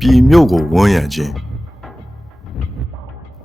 ပြည်မြို့ကိုဝန်းရံခြင်း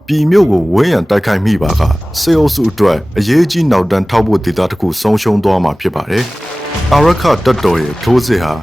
ပြည်မြို့ကိုဝန်းရံတိုက်ခိုက်မိပါကစေအုပ်စုအတွက်အရေးကြီးနောက်တန်းထောက်ဖို့ဒေသတစ်ခုဆုံးရှုံးသွားမှာဖြစ်ပါတယ်။အာရခတပ်တော်ရဲ့ထိုးစစ်ဟာ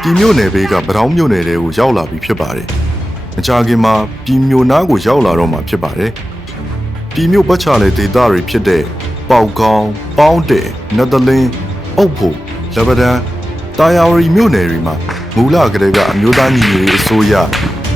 ပြည်မြို့နယ်ဘေးကဗတောင်းမြို့နယ်တွေကိုရောက်လာပြီဖြစ်ပါတယ်။မကြာခင်မှာပြည်မြို့နားကိုရောက်လာတော့မှာဖြစ်ပါတယ်။ပြည်မြို့ပတ်ချလေဒေသတွေဖြစ်တဲ့ပေါကောင်း၊ပေါင်းတယ်၊နတ်တလင်း၊အုတ်ဖို့၊လက်ပဒန်းတာယာဝရီမြို့နယ်တွေမှာ မူလကတည်းကအမျိုးသားညီညွတ်ရေးအစိုးရ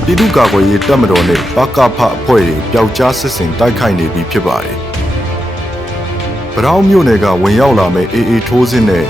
ပြည်သူ့ကာကွယ်ရေးတပ်မတော်နဲ့ပကဖအဖွဲ့တွေပျောက်ကြားစစ်စင်တိုက်ခိုက်နေပြီဖြစ်ပါတယ်။ဗရောင်းမြို့နယ်ကဝင်ရောက်လာမဲ့အေအေထိုးစင်းနဲ့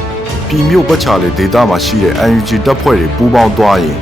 ပြည်မြို့ပတ်ချလေဒေသမှာရှိတဲ့ UNG တပ်ဖွဲ့တွေပူးပေါင်းသွားရင်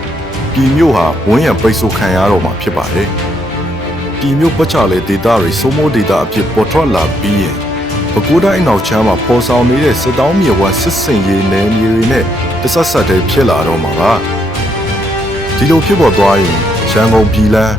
ပြည်မြို့ဟာဝန်းရံပိတ်ဆို့ခံရတော့မှာဖြစ်ပါတယ်။ပြည်မြို့ပတ်ချလေဒေသတွေစိုးမိုးဒေသအဖြစ်ပေါ်ထွက်လာပြီးရင် ပဲခူးတိုင်းအနောက်ချမ်းမှာပေါ်ဆောင်နေတဲ့စစ်တောင်းမြေဝါစစ်စင်ရေးနယ်မြေတွေနဲ့တဆက်ဆက်တည်းဖြစ်လာတော့မှာပါဒီလိုဖြစ်ပေါ်သွားရင်ရန်ကုန်ပြည်လန်း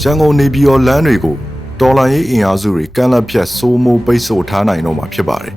ရန်ကုန်နေပြည်တော်လမ်းတွေကိုတော်လိုင်းရေးအင်အားစုတွေကမ်းလက်ဖြတ်စိုးမိုးပိတ်ဆို့ထားနိုင်တော့မှာဖြစ်ပါတယ်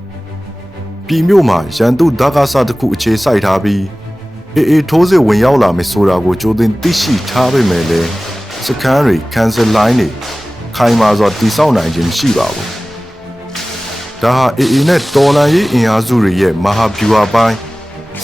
ပြည်မြို့မှာရန်သူဓာကစားတစ်ခုအခြေစိုက်ထားပြီးအေးအေးထိုးစစ်ဝင်ရောက်လာမယ်ဆိုတာကိုကြိုတင်သိရှိထားပေမဲ့လည်းစခန်းတွေ cancel line တွေခိုင်မာစွာတိစောက်နိုင်ခြင်းမရှိပါဘူး ဒါဟာအေအေနဲ့တော်လန်ရေးအင်အားစုတွေရဲ့မဟာဗျူဟာပိုင်း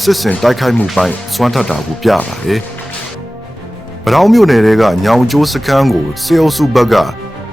စစ်စင်တိုက်ခိုက်မှုပိုင်းစွမ်းထက်တာကိုပြပါတယ်။ဗရောင်းမြို့နယ်တွေကညောင်ကျိုးစခန်းကိုစေအုပ်စုဘက်က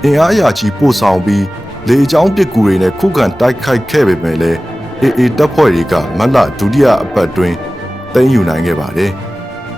အင်အားအရာကြီးပို့ဆောင်ပြီးလေကြောင်းပစ်ကူတွေနဲ့ခုခံတိုက်ခိုက်ခဲ့ပေမဲ့လည်းအေအေတပ်ဖွဲ့တွေကမတ်လဒုတိယအပတ်တွင်သိမ်းယူနိုင်ခဲ့ပါတယ်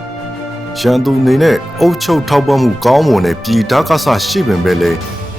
။ရန်သူအနေနဲ့အုပ်ချုပ်ထောက်ပံ့မှုကောင်းမွန်တဲ့ပြည်ဓာတ်ကဆရှိပင်ပဲလေ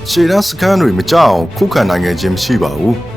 ရှေ့တန်းစခန်းတွေမကြအောင်ခုခံနိုင်ခဲ့ခြင်းမရှိပါဘူး။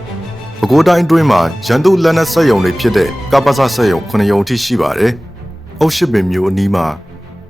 ပဲခူးတိုင်းအတွင်းမှာရန်သူလက်နက်ဆက်ယုံတွေဖြစ်တဲ့ကပ္ပစဆက်ယုံ9ယုံအထိရှိပါတယ်။အုပ်ရှိပင်မျိုးအနီးမှာ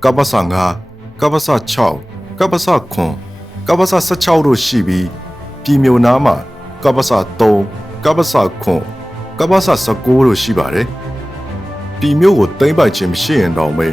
ကပ္ပစ9ကပ္ပစ6ကပ္ပစ9ကပ္ပစ16တို့ရှိပြီးပြည်မျိုးနားမှာကပ္ပစ3ကပ္ပစ9ကပ္ပစ19တို့ရှိပါတယ်။ပြည်မျိုးကိုတိမ့်ပိုက်ခြင်းမရှိရင်တော့မေ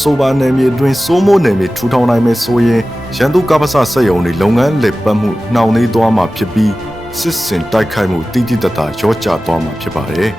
ဆိုပါနယ်မြေအတွင်းစိုးမိုးနယ်မြေထူထောင်နိုင်မယ်ဆိုရင်ရန်သူကပ္ပစဆက်ယုံတွေလုပ်ငန်းလက်ပတ်မှုနှောင့်နှေးသွားမှာဖြစ်ပြီး စစ်စင်တိုက်ခိုက်မှုတိတိတတ်တာရောကျသွားမှာဖြစ်ပါတယ်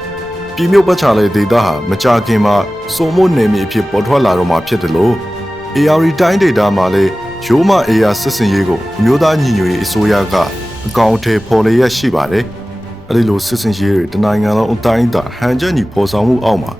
။ပြည်မြို့ပတ်ချလေဒေသဟာမကြာခင်မှာစိုးမိုးနယ်မြေအဖြစ်ပေါ်ထွက်လာတော့မှာဖြစ်တယ်လို့ AR တိုင်းဒေတာမှာလည်းရိုးမ AR စစ်စင်ရေးကိုအမျိုးသားညီညွတ်ရေးအစိုးရကအကောင့်အထည်ဖော်လျက်ရှိပါတယ်။အဲဒီလိုစစ်စင်ရေးတွေတနိုင်ငံလုံးအတိုင်းအတာဟန်ချက်ညီဖော်ဆောင်မှုအောက်မှာ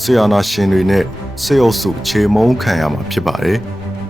ဆီယနာရှင်တွေနဲ့စေအုပ်စုခြေမုံခံရမှာဖြစ်ပါတယ်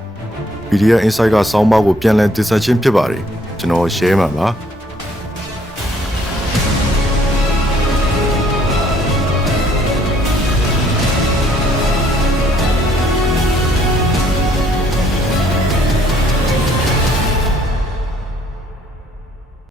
။ PDF Insight ကစောင်းပါကိုပြန်လည်တင်ဆက်ခြင်းဖြစ်ပါတယ်ကျွန်တော်ရဲမှန်ပါ